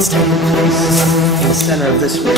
It's taking place in the center of this room.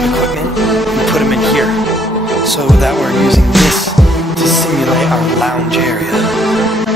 Equipment, we put them in here so that we're using this to simulate our lounge area.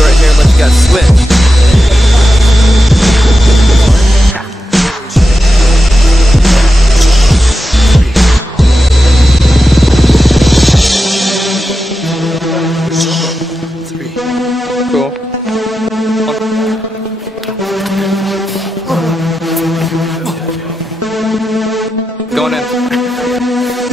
Right here let you guys switch.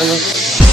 Uhum.